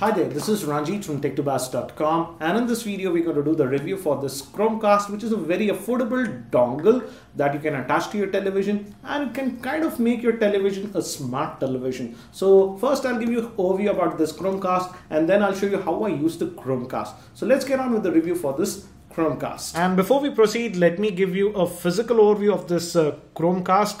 Hi there, this is Ranjit from tech2baz.com and in this video we're going to do the review for this Chromecast which is a very affordable dongle that you can attach to your television and can kind of make your television a smart television. So first I'll give you an overview about this Chromecast and then I'll show you how I use the Chromecast. So let's get on with the review for this Chromecast. And before we proceed, let me give you a physical overview of this uh, Chromecast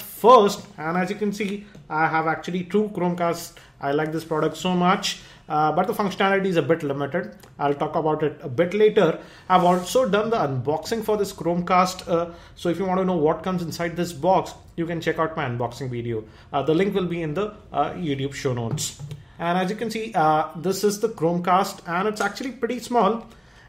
first. And as you can see, I have actually two Chromecast. I like this product so much. Uh, but the functionality is a bit limited. I'll talk about it a bit later. I've also done the unboxing for this Chromecast. Uh, so if you want to know what comes inside this box, you can check out my unboxing video. Uh, the link will be in the uh, YouTube show notes. And as you can see, uh, this is the Chromecast and it's actually pretty small.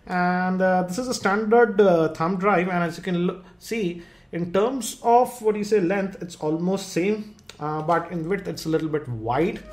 And uh, this is a standard thumb drive. And as you can see, in terms of what do you say length, it's almost same. but in width, it's a little bit wide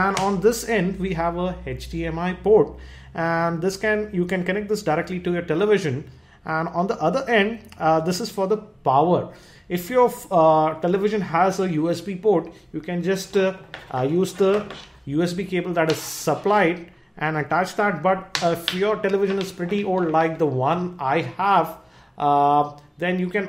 and on this end we have a HDMI port. And this can you can connect this directly to your television. And on the other end uh, this is for the power. If your uh, television has a USB port you can just uh, uh use the USB cable that is supplied and attach that. But if your television is pretty old like the one I have uh, then you can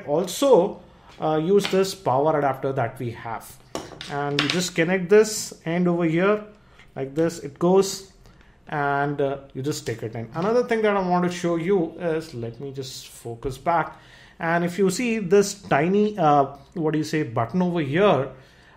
also uh, use this power adapter that we have and you just connect this end over here like this it goes and uh, you just take it in another thing that i want to show you is let me just focus back. And if you see this tiny uh, what do you say button over here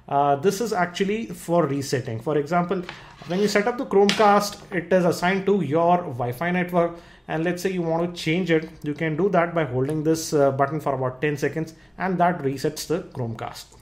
uh, this is actually for resetting. For example when you set up the chromecast it is assigned to your wi-fi network. And let's say you want to change it you can do that by holding this uh, button for about 10 seconds and that resets the chromecast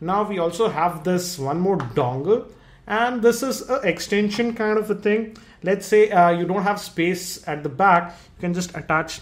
now we also have this one more dongle and this is an extension kind of a thing. Let's say uh, you don't have space at the back, you can just attach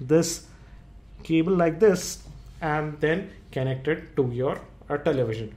this cable like this and then connect it to your uh, television.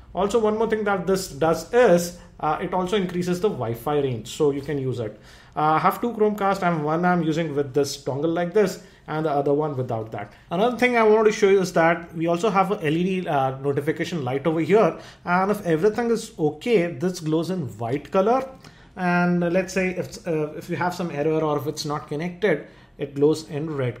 Also one more thing that this does is uh, it also increases the Wi-Fi range so you can use it. Uh, I have two Chromecast and one I'm using with this dongle like this and the other one without that. Another thing I want to show you is that we also have a LED uh, notification light over here and if everything is okay this glows in white color and let's say if, uh, if you have some error or if it's not connected it glows in red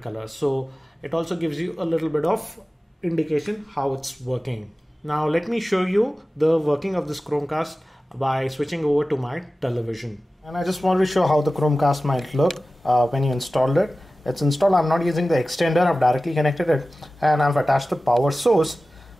color so it also gives you a little bit of indication how it's working. Now let me show you the working of this Chromecast by switching over to my television. And I just want to show how the Chromecast might look uh, when you installed it it's installed. I'm not using the extender. I've directly connected it and i've attached the power source.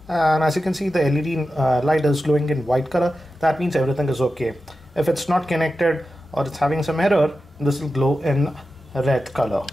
And as you can see the led uh, light is glowing in white color. That means everything is okay. If it's not connected or it's having some error this will glow in red color.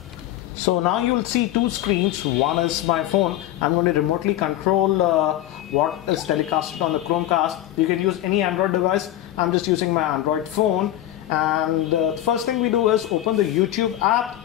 So now you'll see two screens. One is my phone. I'm going to remotely control uh, what is telecasted on the chromecast. You can use any android device. I'm just using my android phone. And uh, the first thing we do is open the youtube app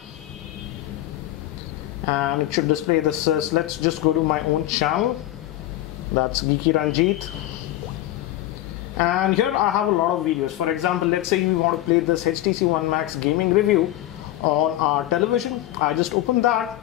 and it should display this uh, let's just go to my own channel. That's geeky ranjit. And here I have a lot of videos. For example let's say you want to play this HTC One Max gaming review on our television. I just open that.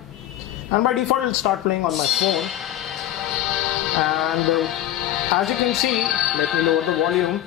And by default it'll start playing on my phone. And uh, as you can see let me lower the volume.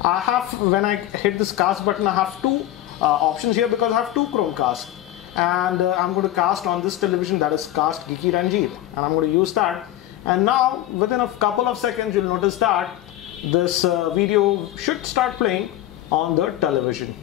I have when I hit this cast button I have two uh, options here because I have two Chromecast and uh, I'm going to cast on this television that is cast Geeky Ranjit. And I'm going to use that. And now within a couple of seconds you'll notice that this uh, video should start playing on the television.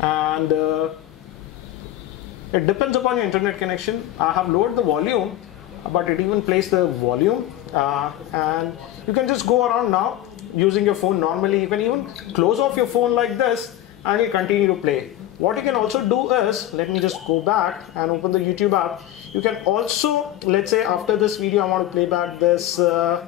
And uh, it depends upon your internet connection. I have lowered the volume but it even plays the volume. Uh, and you can just go around now using your phone normally. You can even close off your phone like this and you continue to play what you can also do is, let me just go back and open the YouTube app. You can also, let's say after this video, I want to play back this, uh,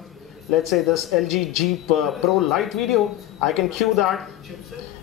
let's say this LG G uh, Pro Lite video. I can cue that.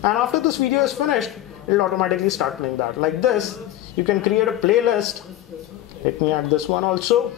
And after this video is finished, it'll automatically start playing that. Like this, you can create a playlist. Let me add this one also.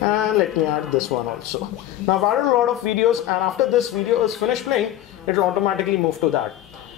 And let me add this one also. Now I've added a lot of videos and after this video is finished playing, it'll automatically move to that.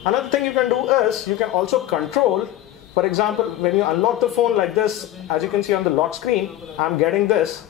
Another thing you can do is you can also control, for example, when you unlock the phone like this, as you can see on the lock screen, I'm getting this.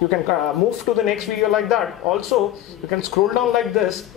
You can uh, move to the next video like that. Also, you can scroll down like this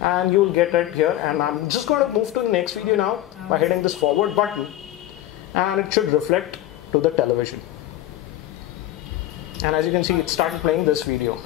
and you'll get it here and I'm just going to move to the next video now by hitting this forward button and it should reflect to the television and as you can see it started playing this video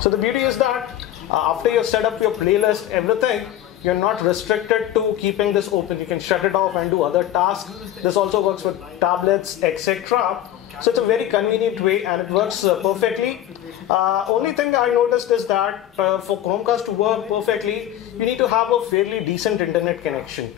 so the beauty is that uh, after you set up your playlist everything you're not restricted to keeping this open. You can shut it off and do other tasks. This also works with tablets etc so it's a very convenient way and it works uh, perfectly. Uh, only thing I noticed is that uh, for Chromecast to work perfectly you need to have a fairly decent internet connection.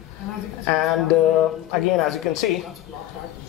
And uh, again as you can see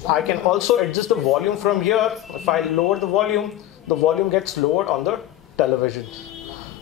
I can also adjust the volume from here. If I lower the volume the volume gets lowered on the television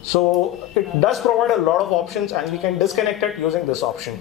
so it does provide a lot of options and we can disconnect it using this option.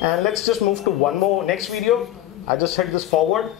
And let's just move to one more next video. I just hit this forward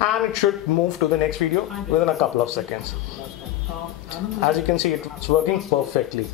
and it should move to the next video within a couple of seconds. As you can see it's working perfectly.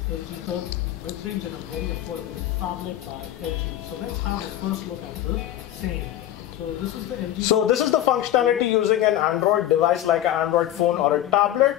So this is the functionality using an Android device like an Android phone or a tablet.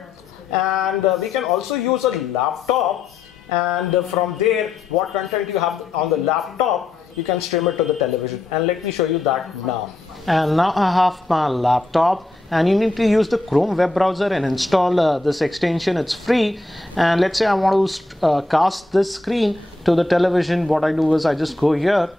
And uh, we can also use a laptop. And uh, from there what content you have on the laptop you can stream it to the television. And let me show you that now. And now I have my laptop. And you need to use the Chrome web browser and install uh, this extension. It's free. And let's say I want to uh, cast this screen to the television. What I do is I just go here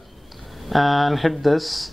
and hit this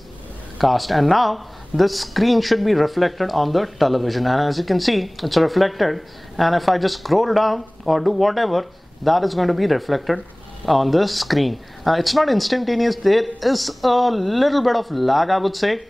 cast. And now this screen should be reflected on the television. And as you can see it's reflected. And if I just scroll down or do whatever that is going to be reflected on the screen. Uh, it's not instantaneous. There is a little bit of lag I would say.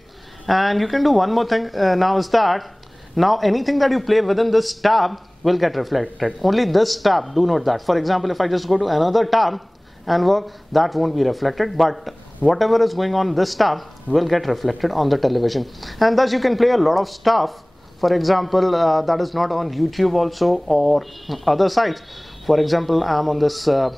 And you can do one more thing uh, now is that now anything that you play within this tab will get reflected. Only this tab do note that. For example if I just go to another tab and work that won't be reflected. But whatever is going on this tab will get reflected on the television. And thus you can play a lot of stuff. For example uh, that is not on YouTube also or other sites. For example I'm on this uh,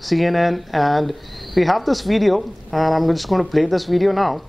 CNN and we have this video and I'm just going to play this video now.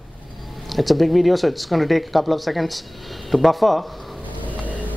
It's a big video so it's going to take a couple of seconds to buffer.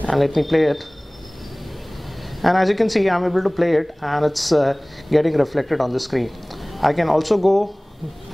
And let me play it. And as you can see I'm able to play it and it's uh, getting reflected on the screen. I can also go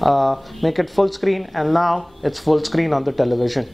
uh, make it full screen and now it's full screen on the television.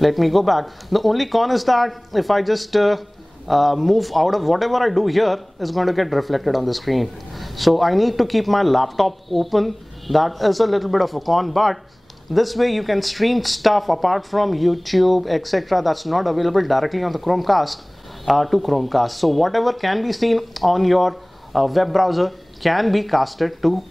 Let me go back. The only con is that if I just uh, uh, move out of whatever I do here is going to get reflected on the screen. So I need to keep my laptop open. That is a little bit of a con but this way you can stream stuff apart from YouTube etc that's not available directly on the Chromecast uh, to Chromecast. So whatever can be seen on your uh, web browser can be casted to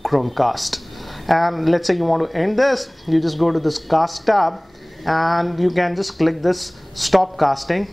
Chromecast and let's say you want to end this you just go to this cast tab and you can just click this stop casting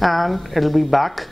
and it'll be back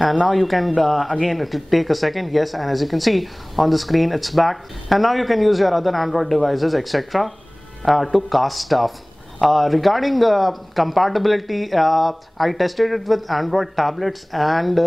and now you can uh, again it will take a second yes and as you can see on the screen it's back and now you can use your other android devices etc uh, to cast stuff. Uh, regarding uh, compatibility, I tested it with Android tablets and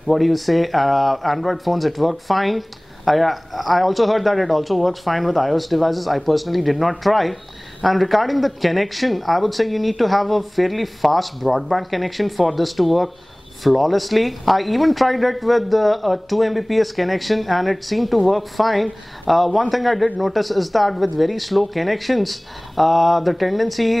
what do you say, Android phones, it worked fine. I, I also heard that it also works fine with iOS devices. I personally did not try. And regarding the connection, I would say you need to have a fairly fast broadband connection for this to work flawlessly. I even tried it with a 2 Mbps connection and it seemed to work fine. Uh, one thing I did notice is that with very slow connections, uh, the tendency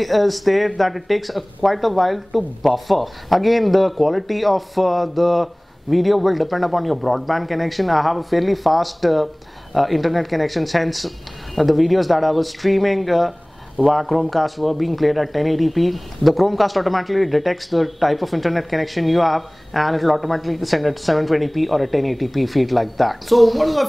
is there that it takes a, quite a while to buffer. Again, the quality of uh, the video will depend upon your broadband connection. I have a fairly fast uh, uh, internet connection, hence uh, the videos that I was streaming via Chromecast were being played at 1080p. The Chromecast automatically detects the type of internet connection you have and it will automatically send it 720p or a 1080p feed like that. So what do I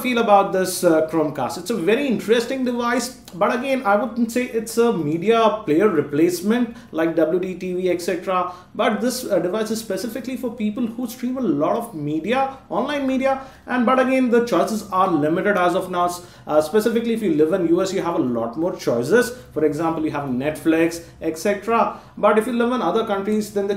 feel about this uh, Chromecast? It's a very interesting device, but again, I wouldn't say it's a media player replacement like WDTV, etc. But this uh, device is specifically for people who stream a lot of media, online media, and but again, the choices are limited as of now. Uh, specifically, if you live in US, you have a lot more choices. For example, you have Netflix, etc. But if you live in other countries, then the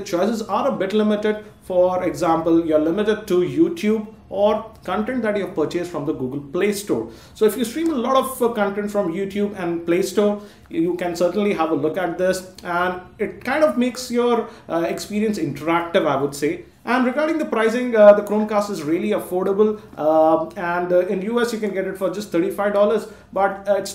choices are a bit limited for example, you're limited to YouTube or content that you have purchased from the Google Play Store. So if you stream a lot of uh, content from YouTube and Play Store, you can certainly have a look at this and it kind of makes your uh, experience interactive, I would say. And regarding the pricing, uh, the Chromecast is really affordable. Uh, and uh, in US, you can get it for just $35, but uh, it's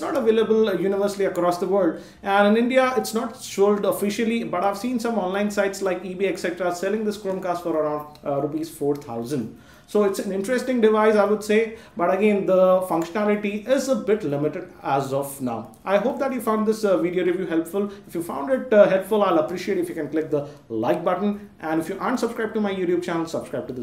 not available universally across the world. And in India, it's not sold officially, but I've seen some online sites like eBay, etc., selling this Chromecast for around uh, rupees 4000 so it's an interesting device, I would say, but again, the functionality is a bit limited as of now. I hope that you found this uh, video review helpful. If you found it uh, helpful, I'll appreciate if you can click the like button. And if you aren't subscribed to my YouTube channel, subscribe to the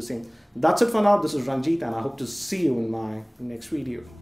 same. That's it for now. This is Ranjit and I hope to see you in my next video.